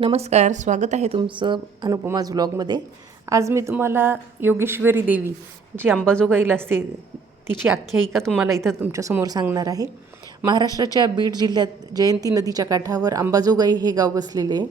नमस्कार स्वागत आहे तुमचं अनुपमाज व्लॉगमध्ये आज मी तुम्हाला योगेश्वरी देवी जी अंबाजोगाईला असते तिची आख्यायिका तुम्हाला इथं तुमच्यासमोर सांगणार आहे. महाराष्ट्राच्या बीड जिल्ह्यात जयंती नदीच्या काठावर अंबाजोगाई हे गाव बसलेले आहे.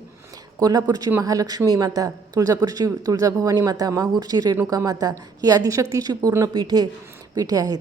कोल्हापूरची महालक्ष्मी माता तुळजापूरची तुळजाभवानी माता माहूरची रेणुका माता ही आदिशक्तीची पूर्ण पीठे पीठे आहेत.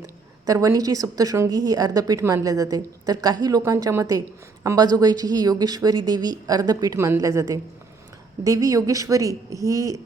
तर वणीची सप्तशृंगी ही अर्धपीठ मानल्या जाते. तर काही लोकांच्या मते अंबाजोगाईची ही योगेश्वरी देवी अर्धपीठ मानल्या जाते. देवी योगेश्वरी ही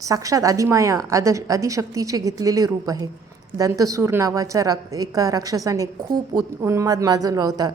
साक्षात आदिमाया आद आदिशक्तीचे घेतलेले रूप आहे. दंतसूर नावाच्या रा एका राक्षसाने खूप उत उन्माद माजवला होता.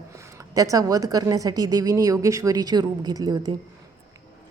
त्याचा वध करण्यासाठी देवीने योगेश्वरीचे रूप घेतले होते.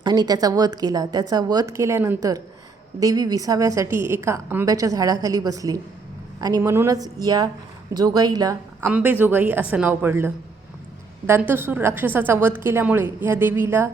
आणि त्याचा वध केला. त्याचा वध केल्यानंतर देवी विसाव्यासाठी एका आंब्याच्या झाडाखाली बसली. आणि म्हणूनच या जोगाईला आंबेजोगाई असं नाव पडलं. दांतसूर राक्षसाचा वध केल्यामुळे ह्या देवीला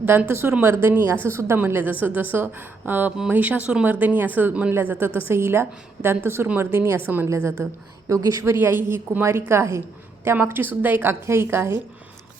दांतसूर मर्दनी असं सुद्धा म्हणलं जसं जसं महिषासूर मर्दनी असं म्हणलं जातं तसं हिला दांतसूर मर्दिनी असं म्हणलं जातं. योगेश्वरी आई ही कुमारिका आहे. त्यामागची सुद्धा एक आख्यायिका आहे.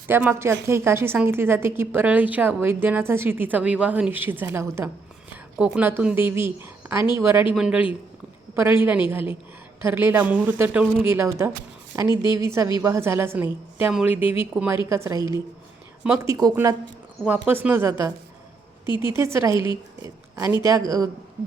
त्यामागची आख्यायिका अशी सांगितली जाते की परळीच्या वैद्यनाथाशी तिचा विवाह निश्चित झाला होता. कोकणातून देवी आणि वराडी मंडळी परळीला निघाले. ठरलेला मुहूर्त टळून गेला होता आणि देवीचा विवाह झालाच नाही. त्यामुळे देवी कुमारिकाच राहिली. मग ती कोकणात वापस न जाता ती तिथेच राहिली आणि त्या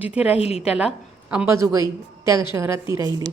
जिथे राहिली त्याला अंबाजोगाई त्या शहरात ती राहिली.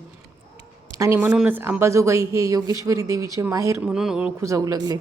आणि म्हणूनच अंबाजोगाई हे योगेश्वरी देवीचे माहेर म्हणून ओळखू जाऊ लागले.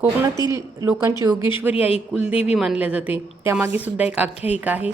कोकणातील लोकांची योगेश्वरी आई कुलदेवी मानल्या जाते. त्यामागे सुद्धा एक आख्यायिका आहे.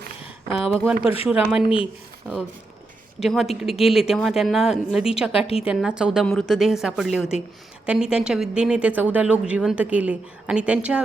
भगवान परशुरामांनी जेव्हा तिकडे गेले तेव्हा त्यांना नदीच्या काठी त्यांना चौदा मृतदेह सापडले होते. त्यांनी त्यांच्या विद्येने ते चौदा लोक जिवंत केले आणि त्यांच्या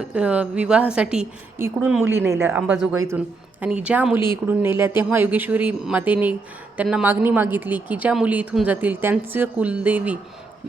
विवाहासाठी इकडून मुली नेल्या अंबाजोगाईतून. आणि ज्या मुली इकडून नेल्या तेव्हा योगेश्वरी मातेने त्यांना मागणी मागितली की ज्या मुली इथून जातील त्यांचं कुलदेवी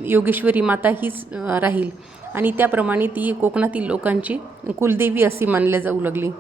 योगेश्वरी माता हीच राहील. आणि त्याप्रमाणे ती कोकणातील लोकांची कुलदेवी अशी मानल्या जाऊ लागली.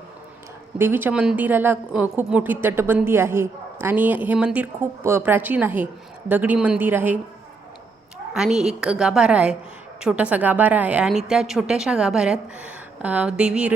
देवीच्या मंदिराला खूप मोठी तटबंदी आहे आणि हे मंदिर खूप प्राचीन आहे. दगडी मंदिर आहे आणि एक गाभारा आहे छोटासा गाभारा आहे आणि त्या छोट्याशा गाभाऱ्यात देवी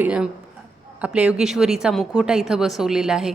आपल्या योगेश्वरीचा मुखोटा इथं बसवलेला आहे.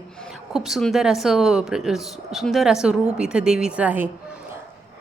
खूप सुंदर असं प्र- सुंदर असं रूप इथं देवीचं आहे.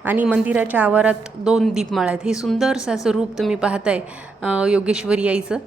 आणि मंदिराच्या आवारात दोन दीपमाळ आहेत. हे सुंदरसं असं रूप तुम्ही पाहताय योगेश्वरी आईचं.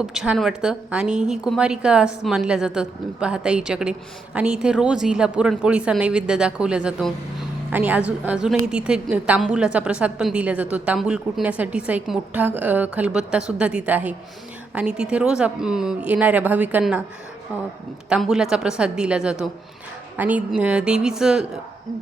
खूप छान वाटतं. आणि ही कुमारिका असं मानलं जातं पाहता हिच्याकडे. आणि इथे रोज हिला पुरणपोळीचा नैवेद्य दाखवला जातो. आणि अजून अजूनही तिथे तांबूलाचा प्रसाद पण दिला जातो. तांबूल कुटण्यासाठीचा एक मोठा खलबत्तासुद्धा तिथं आहे. आणि तिथे रोज आप येणाऱ्या भाविकांना तांबुलाचा तांबूलाचा प्रसाद दिला जातो. आणि देवीचं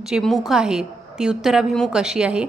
जे मुख आहे ती उत्तराभिमुख अशी आहे.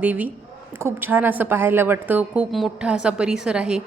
देवी खूप छान असं पाहायला वाटतं. खूप मोठा असा परिसर आहे.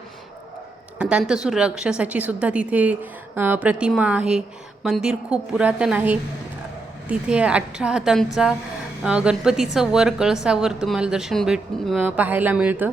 दांतसूर राक्षसाची सुद्धा तिथे प्रतिमा आहे. मंदिर खूप पुरातन आहे. तिथे अठरा हातांचा गणपतीचं वर कळसावर तुम्हाला दर्शन भेट पाहायला मिळतं.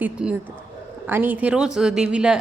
ति आणि इथे रोज देवीला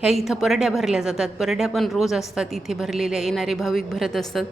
ह्या इथं परड्या भरल्या जातात. परड्या पण रोज असतात इथे भरलेल्या येणारे भाविक भरत असतात.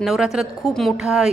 नवरात्रात खूप मोठा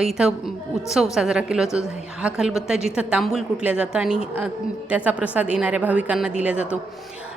इथं उत्सव साजरा केला जातो. हा खलबत्ता जिथं तांबूल कुटल्या जातं आणि त्याचा प्रसाद येणाऱ्या भाविकांना दिला जातो.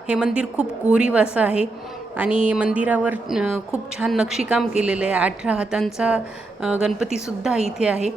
हे मंदिर खूप कोरीव असं आहे. आणि मंदिरावर खूप छान नक्षीकाम केलेलं आहे. अठरा हातांचा गणपतीसुद्धा इथे आहे.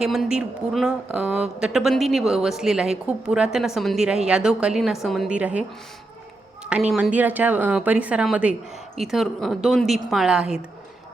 हे मंदिर पूर्ण तटबंदीने वसलेलं आहे. खूप पुरातन असं मंदिर आहे. यादवकालीन असं मंदिर आहे. आणि मंदिराच्या परिसरामध्ये इथं दोन दीपमाळा आहेत.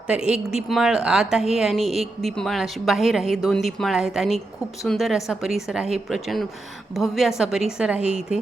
तर एक दीपमाळ आत आहे आणि एक दीपमाळ अशी बाहेर आहे. दोन दीपमाळ आहेत आणि खूप सुंदर असा परिसर आहे. प्रचंड भव्य असा परिसर आहे इथे.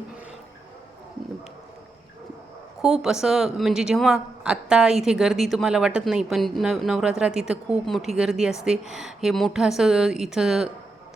खूप असं म्हणजे जेव्हा आत्ता इथे गर्दी तुम्हाला वाटत नाही पण न नवरात्रात इथं खूप मोठी गर्दी असते. हे मोठं असं इथं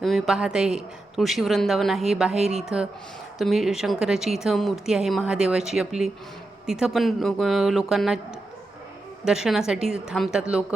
तुम्ही पाहत आहे तुळशी वृंदावन आहे बाहेर इथं. तुम्ही शंकराची इथं मूर्ती आहे महादेवाची आपली. तिथं पण लोकांना दर्शनासाठी थांबतात लोक.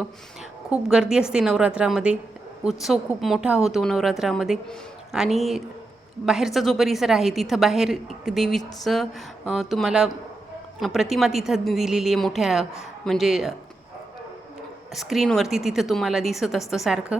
खूप गर्दी असते नवरात्रामध्ये. उत्सव खूप मोठा होतो नवरात्रामध्ये. आणि बाहेरचा जो परिसर आहे तिथं बाहेर देवीचं तुम्हाला प्रतिमा तिथं दिलेली आहे मोठ्या म्हणजे स्क्रीनवरती तिथं तुम्हाला दिसत असतं सारखं.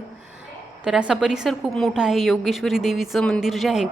तर असा परिसर खूप मोठा आहे. योगेश्वरी देवीचं मंदिर जे आहे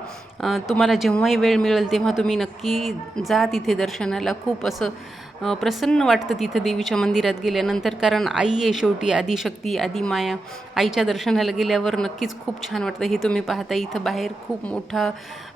तुम्हाला जेव्हाही वेळ मिळेल तेव्हा तुम्ही नक्की जा तिथे दर्शनाला. खूप असं प्रसन्न वाटतं तिथं देवीच्या मंदिरात गेल्यानंतर. कारण आई आहे शेवटी आदिशक्ती आदी माया. आईच्या दर्शनाला गेल्यावर नक्कीच खूप छान वाटतं. हे तुम्ही पाहता इथं बाहेर खूप मोठा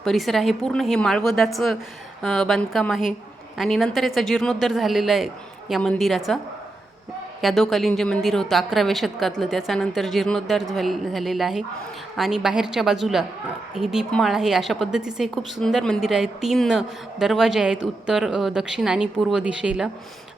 परिसर आहे. पूर्ण हे माळवदाचं बांधकाम आहे. आणि नंतर याचा जीर्णोद्धार झालेला आहे या मंदिराचा. यादवकालीन जे मंदिर होतं अकराव्या शतकातलं त्याचा नंतर जीर्णोद्धार झालेला आहे. आणि बाहेरच्या बाजूला ही दीपमाळ आहे अशा पद्धतीचं हे खूप सुंदर मंदिर आहे. तीन दरवाजे आहेत उत्तर दक्षिण आणि पूर्व दिशेला.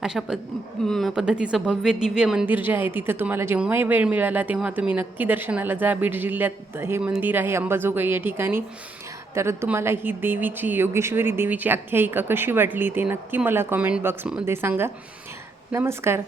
अशा पद पद्धतीचं भव्य दिव्य मंदिर जे आहे तिथं तुम्हाला जेव्हाही वेळ मिळाला तेव्हा तुम्ही नक्की दर्शनाला जा. बीड जिल्ह्यात हे मंदिर आहे अंबाजोगाई या ठिकाणी. तर तुम्हाला ही देवीची योगेश्वरी देवीची आख्यायिका कशी वाटली ते नक्की मला कॉमेंट बॉक्समध्ये सांगा. नमस्कार.